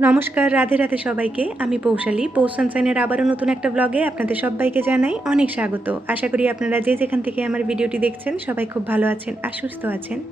নমস্কার, রাধে রাধে সবাইকে। আমি পৌশালী, পৌষ সানসাইনের আবারও নতুন একটা ব্লগে আপনাদের সবাইকে জানাই অনেক স্বাগত। আশা করি আপনারা যে যেখান থেকে আমার ভিডিওটি দেখছেন, সবাই খুব ভালো আছেন আর সুস্থ আছেন।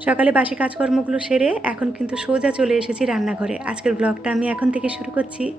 সকালে বাসি কাজকর্মগুলো সেরে এখন কিন্তু সোজা চলে এসেছি রান্নাঘরে। আজকের ব্লগটা আমি এখন থেকে শুরু করছি।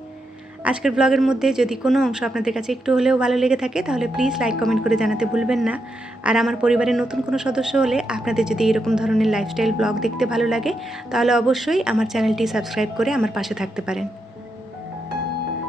আজকের ব্লগের মধ্যে যদি কোনো অংশ আপনাদের কাছে একটু হলেও ভালো লেগে থাকে, তাহলে প্লিজ লাইক কমেন্ট করে জানাতে ভুলবেন না। আর আমার পরিবারের নতুন কোনো সদস্য হলে আপনাদের যদি এরকম ধরনের লাইফস্টাইল ব্লগ দেখতে ভালো লাগে, তাহলে অবশ্যই আমার চ্যানেলটি সাবস্ক্রাইব করে আমার পাশে থাকতে পারেন।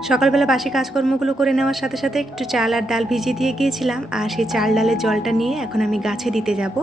সকালবেলা বাসি কাজকর্মগুলো করে নেওয়ার সাথে সাথে একটু চাল আর ডাল ভিজিয়ে দিয়ে গিয়েছিলাম, আর সেই চাল ডালের জলটা নিয়ে এখন আমি গাছে দিতে যাব।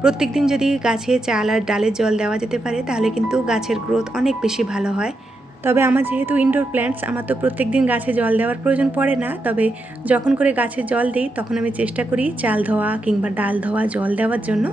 প্রত্যেক দিন যদি গাছে চাল আর ডালের জল দেওয়া যেতে পারে, তাহলে কিন্তু গাছের গ্রোথ অনেক বেশি ভালো হয়। তবে আমার যেহেতু ইনডোর প্ল্যান্টস আমার তো প্রত্যেক দিন গাছে জল দেওয়ার প্রয়োজন পড়ে না। তবে যখন করে গাছে জল দিই, তখন আমি চেষ্টা করি চাল ধোয়া কিংবা ডাল ধোয়া জল দেওয়ার জন্য।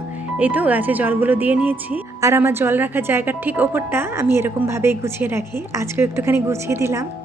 এই তো গাছে জলগুলো দিয়ে নিয়েছি। আর আমার জল রাখার জায়গার ঠিক ওপরটা আমি এরকমভাবেই গুছিয়ে রাখি। আজকেও একটুখানি গুছিয়ে দিলাম।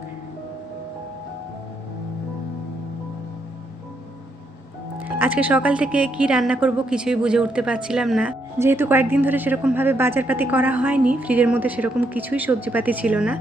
আজকে সকাল থেকে কি রান্না করব কিছুই বুঝে উঠতে পারছিলাম না। যেহেতু কয়েকদিন ধরে সেরকমভাবে বাজারপাতি করা হয়নি, ফ্রিজের মধ্যে সেরকম কিছুই সবজিপাতি ছিল না।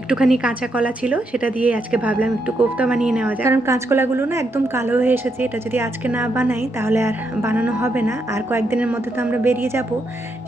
একটুখানি কাঁচা কলা ছিল, সেটা দিয়ে আজকে ভাবলাম একটু কোফতা বানিয়ে নেওয়া যায় কারণ কাঁচকলাগুলো না একদম কালো হয়ে এসেছে, এটা যদি আজকে না বানাই তাহলে আর বানানো হবে না। আর কয়েকদিনের মধ্যে তো আমরা বেরিয়ে যাব,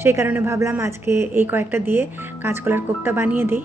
সেই কারণে ভাবলাম আজকে এই কয়েকটা দিয়ে কাঁচকলার কোফতা বানিয়ে দিই।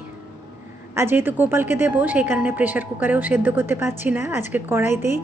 আর যেহেতু গোপালকে দেবো, সেই কারণে প্রেশার কুকারেও সেদ্ধ করতে পারছি না। আজকে কড়াইতেই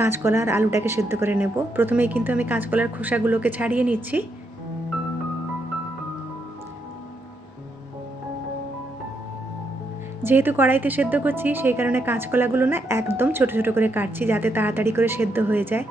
কাঁচকলা আর আলুটাকে সেদ্ধ করে নেব। প্রথমেই কিন্তু আমি কাঁচকলার খোসাগুলোকে ছাড়িয়ে নিচ্ছি। যেহেতু কড়াইতে সেদ্ধ করছি, সেই কারণে কাঁচকলাগুলো না একদম ছোট ছোট করে কাটছি, যাতে তাড়াতাড়ি করে সেদ্ধ হয়ে যায়।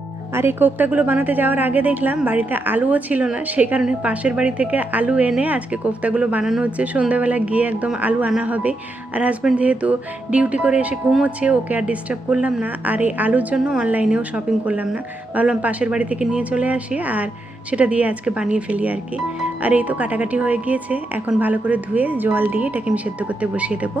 এই কোফতাগুলো বানাতে যাওয়ার আগে দেখলাম বাড়িতে আলুও ছিল না। সেই কারণে পাশের বাড়ি থেকে আলু এনে আজকে কোফতাগুলো বানানো হচ্ছে। সন্ধ্যাবেলা গিয়ে একদম আলু আনা হবে। আর হাজব্যান্ড যেহেতু ডিউটি করে এসে ঘুমোচ্ছে, ওকে আর ডিস্টার্ব করলাম না। আর এই আলুর জন্য অনলাইনেও শপিং করলাম না। ভাবলাম পাশের বাড়ি থেকে নিয়ে চলে আসি আর সেটা দিয়ে আজকে বানিয়ে ফেলি আর কি। আর এই তো কাটাকাটি হয়ে গিয়েছে। এখন ভালো করে ধুয়ে জল দিয়ে এটাকে আমি সেদ্ধ করতে বসিয়ে দেবো।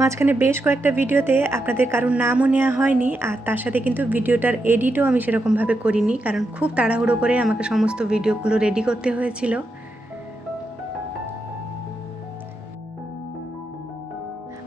মাঝখানে বেশ কয়েকটা ভিডিওতে আপনাদের কারোর নামও নেওয়া হয়নি, আর তার সাথে কিন্তু ভিডিওটার এডিটও আমি সেরকমভাবে করিনি, কারণ খুব তাড়াহুড়ো করে আমাকে সমস্ত ভিডিওগুলো রেডি করতে হয়েছিল।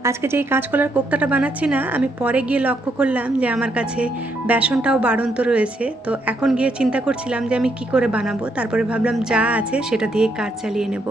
আজকে যে এই কাঁচকলার কোপ্তাটা বানাচ্ছি না, আমি পরে গিয়ে লক্ষ্য করলাম যে আমার কাছে বেসনটাও বাড়ন্ত রয়েছে। তো এখন গিয়ে চিন্তা করছিলাম যে আমি কি করে বানাবো, তারপরে ভাবলাম যা আছে সেটা দিয়ে কাজ চালিয়ে নেব।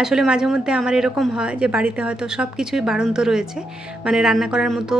আসলে মাঝে মধ্যে আমার এরকম হয় যে বাড়িতে হয়তো সব কিছুই বাড়ন্ত রয়েছে মানে রান্না করার মতো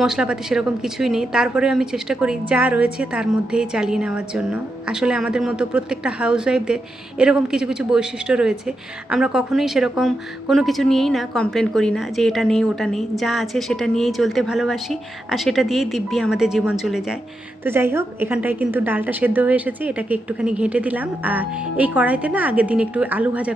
মশলাপাতি সেরকম কিছুই নেই। তারপরে আমি চেষ্টা করি যা রয়েছে তার মধ্যেই চালিয়ে নেওয়ার জন্য। আসলে আমাদের মতো প্রত্যেকটা হাউস ওয়াইফদের এরকম কিছু কিছু বৈশিষ্ট্য রয়েছে। আমরা কখনোই সেরকম কোনো কিছু নিয়েই না কমপ্লেন করি না যে এটা নেই, ওটা নেই। যা আছে সেটা নিয়েই চলতে ভালোবাসি আর সেটা দিয়েই দিব্যি আমাদের জীবন চলে যায়। তো যাই হোক, এখানটায় কিন্তু ডালটা সেদ্ধ হয়ে এসেছে, এটাকে একটুখানি ঘেঁটে দিলাম। আর এই কড়াইতে না আগের দিন একটু আলু ভাজা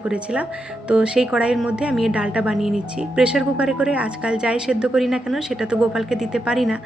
করেছিলাম। তো সেই কড়াইয়ের মধ্যে আমি এই ডালটা বানিয়ে নিচ্ছি। প্রেশার কুকারে করে আজকাল যাই সেদ্ধ করি না কেন, সেটা তো গোপালকে দিতে পারি না।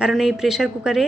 কারণ এই প্রেশার কুকারে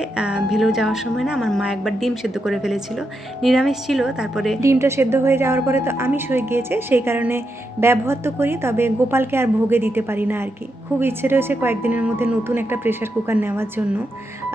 ভেলো যাওয়ার সময় না আমার মা একবার ডিম সেদ্ধ করে ফেলেছিল। নিরামিষ ছিল, তারপরে ডিমটা সেদ্ধ হয়ে যাওয়ার পরে তো আমিষ হয়ে গিয়েছে। সেই কারণে ব্যবহার তো করি, তবে গোপালকে আর ভোগে দিতে পারি না আর কি। খুব ইচ্ছে রয়েছে কয়েকদিনের মধ্যে নতুন একটা প্রেশার কুকার নেওয়ার জন্য।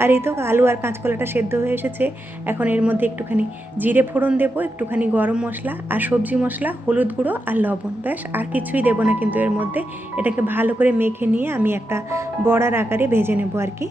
আর এই তো আলু আর কাঁচকলাটা সেদ্ধ হয়ে এসেছে। এখন এর মধ্যে একটুখানি জিরে ফোড়ন দেবো, একটুখানি গরম মশলা আর সবজি মশলা, হলুদ গুঁড়ো আর লবণ। ব্যাস, আর কিছুই দেবো না কিন্তু এর মধ্যে। এটাকে ভালো করে মেখে নিয়ে আমি একটা বড়ার আকারে ভেজে নেব আর কি।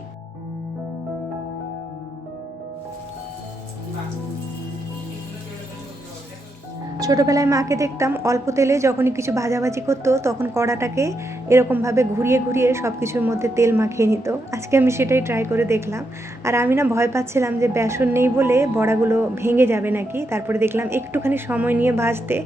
ছোটোবেলায় মাকে দেখতাম অল্প তেলে যখনই কিছু ভাজাভাজি করতো, তখন কড়াটাকে এরকমভাবে ঘুরিয়ে ঘুরিয়ে সব কিছুর মধ্যে তেল মাখিয়ে নিত। আজকে আমি সেটাই ট্রাই করে দেখলাম। আর আমি না ভয় পাচ্ছিলাম যে বেসন নেই বলে বড়াগুলো ভেঙে যাবে নাকি। তারপরে দেখলাম একটুখানি সময় নিয়ে ভাজতে,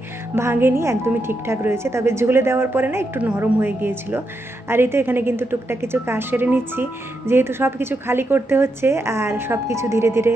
ভাঙেনি, একদমই ঠিকঠাক রয়েছে। তবে ঝুলে দেওয়ার পরে না একটু নরম হয়ে গিয়েছিল। আর এই তো এখানে কিন্তু টুকটাক কিছু কাজ সেরে নিচ্ছি। যেহেতু সব কিছু খালি করতে হচ্ছে আর সব কিছু ধীরে ধীরে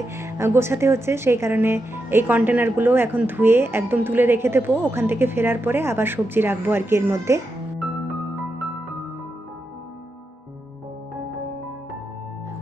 গোছাতে হচ্ছে, সেই কারণে এই কন্টেনারগুলো এখন ধুয়ে একদম তুলে রেখে দেবো। ওখান থেকে ফেরার পরে আবার সবজি রাখব আর কি এর মধ্যে।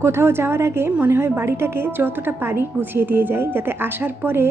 কোথাও যাওয়ার আগে মনে হয় বাড়িটাকে যতটা পারি গুছিয়ে দিয়ে যাই, যাতে আসার পরে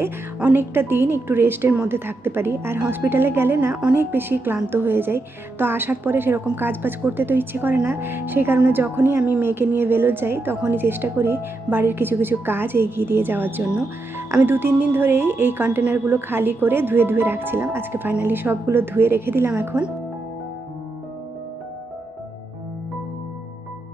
অনেকটা দিন একটু রেস্টের মধ্যে থাকতে পারি। আর হসপিটালে গেলে না অনেক বেশি ক্লান্ত হয়ে যাই। তো আসার পরে সেরকম কাজ বাজ করতে তো ইচ্ছে করে না। সেই কারণে যখনই আমি মেয়েকে নিয়ে বেলোর যাই, তখনই চেষ্টা করি বাড়ির কিছু কিছু কাজ এগিয়ে দিয়ে যাওয়ার জন্য। আমি দু, তিন দিন ধরেই এই কন্টেনারগুলো খালি করে ধুয়ে ধুয়ে রাখছিলাম। আজকে ফাইনালি সবগুলো ধুয়ে রেখে দিলাম এখন।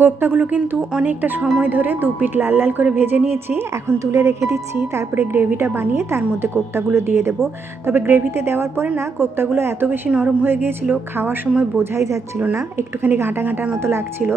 কোপ্তাগুলো কিন্তু অনেকটা সময় ধরে দু পিঠ লাল লাল করে ভেজে নিয়েছি। এখন তুলে রেখে দিচ্ছি। তারপরে গ্রেভিটা বানিয়ে তার মধ্যে কোপ্তাগুলো দিয়ে দেবো। তবে গ্রেভিতে দেওয়ার পরে না, কোপ্তাগুলো এত বেশি নরম হয়ে গিয়েছিল, খাওয়ার সময় বোঝাই যাচ্ছিল না। একটুখানি ঘাঁটা ঘাঁটার মতো লাগছিল।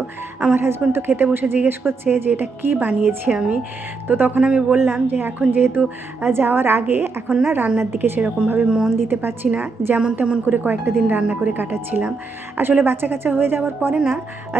আমার হাজব্যান্ড তো খেতে বসে জিজ্ঞেস করছে যে, এটা কি বানিয়েছি আমি? তো তখন আমি বললাম যে, এখন যেহেতু যাওয়ার আগে, এখন না রান্নার দিকে সেরকমভাবে মন দিতে পারছি না। যেমন তেমন করে কয়েকটা দিন রান্না করে কাটাচ্ছিলাম। আসলে বাচ্চা কাচ্চা হয়ে যাওয়ার পরে না,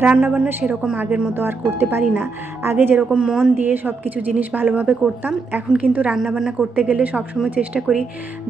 রান্নাবান্না সেরকম আগের মতো আর করতে পারি না। আগে যেরকম মন দিয়ে সব কিছু জিনিস ভালোভাবে করতাম, এখন কিন্তু রান্নাবান্না করতে গেলে সবসময় চেষ্টা করি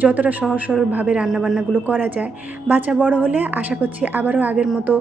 যতটা সহজ সরলভাবে রান্নাবান্নাগুলো করা যায়। বাচ্চা বড় হলে আশা করছি আবারও আগের মতো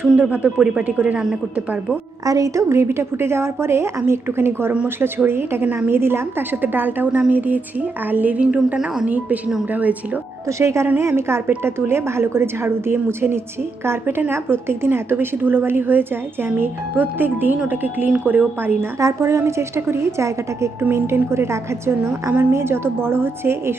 সুন্দরভাবে পরিপাটি করে রান্না করতে পারব। আর এই তো গ্রেভিটা ফুটে যাওয়ার পরে আমি একটুখানি গরম মশলা ছড়িয়ে এটাকে নামিয়ে দিলাম। তার সাথে ডালটাও নামিয়ে দিয়েছি। আর লিভিং রুমটা না অনেক বেশি নোংরা হয়েছিল। তো সেই কারণে আমি কার্পেটটা তুলে ভালো করে ঝাড়ু দিয়ে মুছে নিচ্ছি। কার্পেটে না প্রত্যেক দিন এত বেশি ধুলোবালি হয়ে যায় যে আমি প্রত্যেক দিন ওটাকে ক্লিন করেও পারি না। তারপরে আমি চেষ্টা করি জায়গাটাকে একটু মেনটেন করে রাখার জন্য। আমার মেয়ে যত বড় হচ্ছে, এই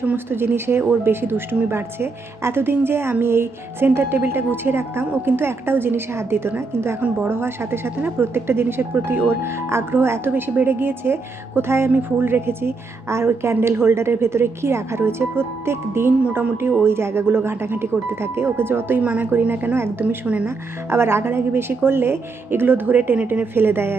সমস্ত জিনিসে ওর বেশি দুষ্টুমি বাড়ছে। এতদিন যে আমি এই সেন্টার টেবিলটা গুছিয়ে রাখতাম, ও কিন্তু একটাও জিনিসে হাত দিত না। কিন্তু এখন বড় হওয়ার সাথে সাথে না প্রত্যেকটা জিনিসের প্রতি ওর আগ্রহ এত বেশি বেড়ে গিয়েছে, কোথায় আমি ফুল রেখেছি আর ওই ক্যান্ডেল হোল্ডারের ভেতরে কি রাখা রয়েছে, প্রত্যেক দিন মোটামুটি ওই জায়গাগুলো ঘাঁটাঘাঁটি করতে থাকে। ওকে যতই মানা করি না কেন, একদমই শোনে না। আবার রাগারাগি বেশি করলে এগুলো ধরে টেনে টেনে ফেলে দেয়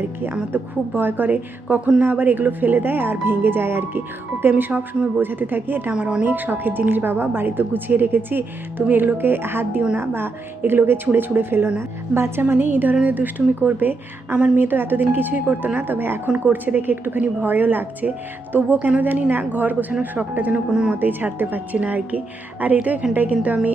আর কি। আমার তো খুব ভয় করে কখন না আবার এগুলো ফেলে দেয় আর ভেঙে যায় আর কি। ওকে আমি সব সময় বোঝাতে থাকি, এটা আমার অনেক শখের জিনিস বাবা। বাড়িতে গুছিয়ে রেখেছি, তুমি এগুলোকে হাত দিও না বা এগুলোকে ছুঁড়ে ছুঁড়ে ফেলো না। বাচ্চা মানে এই ধরনের দুষ্টুমি করবে। আমার মেয়ে তো এতদিন কিছুই করতো না, তবে এখন করছে দেখে একটুখানি ভয়ও লাগছে। তবুও কেন জানি না, ঘর গোছানোর শখটা যেন কোনো মতেই ছাড়তে পারছি না আর কি। আর এই তো এখানটায় কিন্তু আমি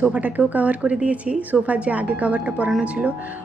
সোফাটাকেও কভার করে দিয়েছি। সোফার যে আগে কভারটা পরানো ছিল,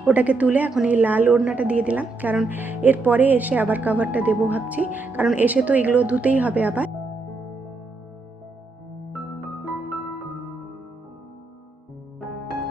ওটাকে তুলে এখন এই লাল ওড়নাটা দিয়ে দিলাম। কারণ এরপরে এসে আবার কভারটা দেবো ভাবছি। কারণ এসে তো এগুলো ধুতেই হবে আবার।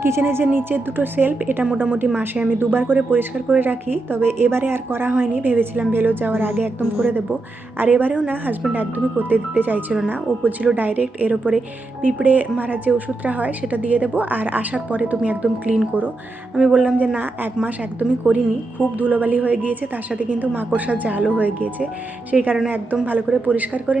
কিচেনের যে নিচের দুটো সেলফ, এটা মোটামুটি মাসে আমি দুবার করে পরিষ্কার করে রাখি। তবে এবারে আর করা হয়নি, ভেবেছিলাম ভেলো যাওয়ার আগে একদম করে দেবো। আর এবারেও না হাজব্যান্ড একদমই করতে দিতে চাইছিল না। ও বলছিল ডাইরেক্ট এর ওপরে পিঁপড়ে মারার যে ওষুধটা হয়, সেটা দিয়ে দেবো। আর আসার পরে তুমি একদম ক্লিন করো। আমি বললাম যে না, এক মাস একদমই করিনি। খুব ধুলোবালি হয়ে গিয়েছে, তার সাথে কিন্তু মাকড়সার জালও হয়ে গিয়েছে। সেই কারণে একদম ভালো করে পরিষ্কার করে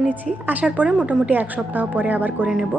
নিচ্ছি। আসার পরে মোটামুটি এক সপ্তাহ পরে আবার করে নেব।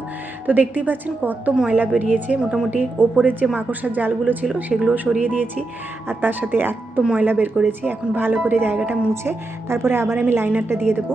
তো দেখতেই পাচ্ছেন কত ময়লা বেরিয়েছে, মোটামুটি ওপরের যে মাকড়সার জালগুলো ছিল সেগুলোও সরিয়ে দিয়েছি আর তার সাথে এত ময়লা বের করেছি। এখন ভালো করে জায়গাটা মুছে তারপরে আবার আমি লাইনারটা দিয়ে দেবো।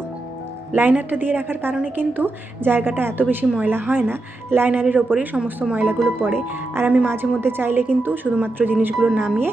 লাইনারটা দিয়ে রাখার কারণে কিন্তু জায়গাটা এত বেশি ময়লা হয় না। লাইনারের ওপরেই সমস্ত ময়লাগুলো পড়ে। আর আমি মাঝে মধ্যে চাইলে কিন্তু শুধুমাত্র জিনিসগুলো নামিয়ে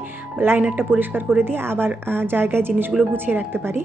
লাইনারটা পরিষ্কার করে দিয়ে আবার জায়গায় জিনিসগুলো গুছিয়ে রাখতে পারি।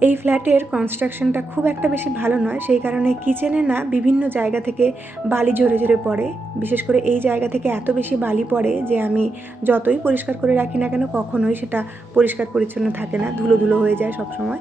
এই ফ্ল্যাটের কনস্ট্রাকশনটা খুব একটা বেশি ভালো নয়, সেই কারণে কিচেনে না বিভিন্ন জায়গা থেকে বালি ঝরে ঝরে পড়ে। বিশেষ করে এই জায়গা থেকে এত বেশি বালি পড়ে যে আমি যতই পরিষ্কার করে রাখি না কেন, কখনোই সেটা পরিষ্কার পরিচ্ছন্ন থাকে না, ধুলো ধুলো হয়ে যায় সব সময়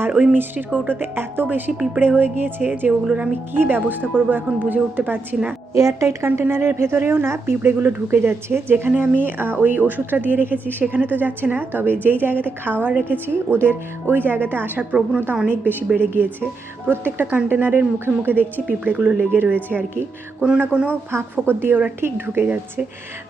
আর ওই মিষ্টির কৌটোতে এত বেশি পিঁপড়ে হয়ে গিয়েছে যে ওগুলোর আমি কি ব্যবস্থা করব এখন বুঝে উঠতে পারছি না। এয়ারটাইট কন্টেনারের ভেতরেও না পিঁপড়েগুলো ঢুকে যাচ্ছে। যেখানে আমি ওই ওষুধটা দিয়ে রেখেছি সেখানে তো যাচ্ছে না। তবে যেই জায়গাতে খাওয়ার রেখেছি, ওদের ওই জায়গাতে আসার প্রবণতা অনেক বেশি বেড়ে গিয়েছে। প্রত্যেকটা কন্টেনারের মুখে মুখে দেখছি পিঁপড়েগুলো লেগে রয়েছে আর কি। কোনো না কোনো ফাঁক ফোকর দিয়ে ওরা ঠিক ঢুকে যাচ্ছে।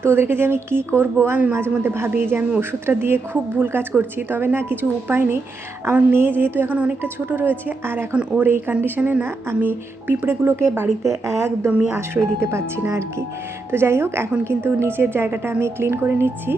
তো ওদেরকে যে আমি কি করব, আমি মাঝে মধ্যে ভাবি যে আমি ওষুধটা দিয়ে খুব ভুল কাজ করছি, তবে না কিছু উপায় নেই। আমার মেয়ে যেহেতু এখন অনেকটা ছোট রয়েছে, আর এখন ওর এই কন্ডিশনে না আমি পিঁপড়েগুলোকে বাড়িতে একদমই আশ্রয় দিতে পারছি না আর কি তো যাই হোক, এখন কিন্তু নিচের জায়গাটা আমি ক্লিন করে নিচ্ছি।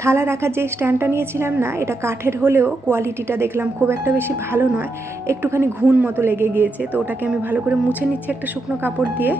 থালা রাখার যে স্ট্যান্ডটা নিয়েছিলাম না, এটা কাঠের হলেও কোয়ালিটিটা দেখলাম খুব একটা বেশি ভালো নয়। একটুখানি ঘুণ মতো লেগে গিয়েছে, তো ওটাকে আমি ভালো করে মুছে নিচ্ছি একটা শুকনো কাপড় দিয়ে।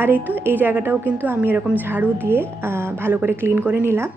আর এই তো, এই জায়গাটাও কিন্তু আমি এরকম ঝাড়ু দিয়ে ভালো করে ক্লিন করে নিলাম।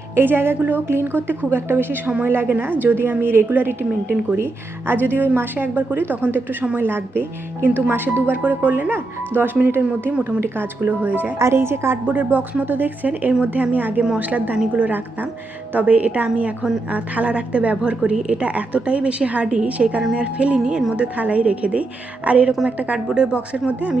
এই জায়গাগুলো ক্লিন করতে খুব একটা বেশি সময় লাগে না, যদি আমি রেগুলারিটি মেনটেন করি। আর যদি ওই মাসে একবার করি, তখন তো একটু সময় লাগবে। কিন্তু মাসে দুবার করে করলে না, দশ মিনিটের মধ্যেই মোটামুটি কাজগুলো হয়ে যায়। আর এই যে কার্ডবোর্ডের বক্স মতো দেখছেন, এর মধ্যে আমি আগে মশলার দানিগুলো রাখতাম। তবে এটা আমি এখন থালা রাখতে ব্যবহার করি। এটা এতটাই বেশি হার্ডি সেই কারণে আর ফেলিনি, এর মধ্যে থালাই রেখে দিই। আর এরকম একটা কার্ডবোর্ডের বক্সের মধ্যে আমি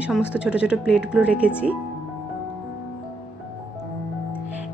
সমস্ত ছোট ছোট প্লেটগুলো রেখেছি।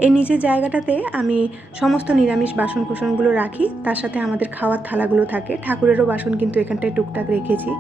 এই নিচের জায়গাটাতে আমি সমস্ত নিরামিষ বাসন কুসনগুলো রাখি। তার সাথে আমাদের খাওয়ার থালাগুলো থাকে। ঠাকুরেরও বাসন কিন্তু এখানটায় টুকটাক রেখেছি।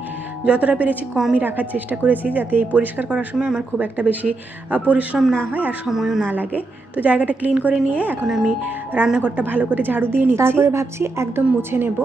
যতটা পেরেছি কমই রাখার চেষ্টা করেছি যাতে এই পরিষ্কার করার সময় আমার খুব একটা বেশি পরিশ্রম না হয় আর সময়ও না লাগে। তো জায়গাটা ক্লিন করে নিয়ে এখন আমি রান্নাঘরটা ভালো করে ঝাড়ু দিয়ে নিই তারপরে ভাবছি একদম মুছে নেব।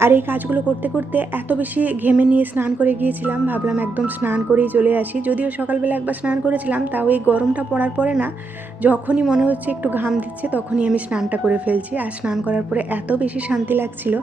আর এই কাজগুলো করতে করতে এত বেশি ঘেমে নিয়ে স্নান করে গিয়েছিলাম, ভাবলাম একদম স্নান করেই চলে আসি। যদিও সকালবেলা একবার স্নান করেছিলাম, তাও এই গরমটা পড়ার পরে না, যখনই মনে হচ্ছে একটু ঘাম দিচ্ছে তখনই আমি স্নানটা করে ফেলছি। আর স্নান করার পরে এত বেশি শান্তি লাগছিল।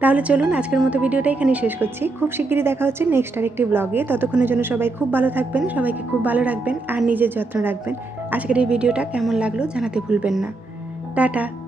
তাহলে চলুন আজকের মতো ভিডিওটা এখানে শেষ করছি। খুব শিগগিরই দেখা হচ্ছে নেক্সট আরেকটি ব্লগে। ততক্ষণের জন্য সবাই খুব ভালো থাকবেন, সবাইকে খুব ভালো রাখবেন, আর নিজের যত্ন রাখবেন। আজকের এই ভিডিওটা কেমন লাগল জানাতে ভুলবেন না। টাটা।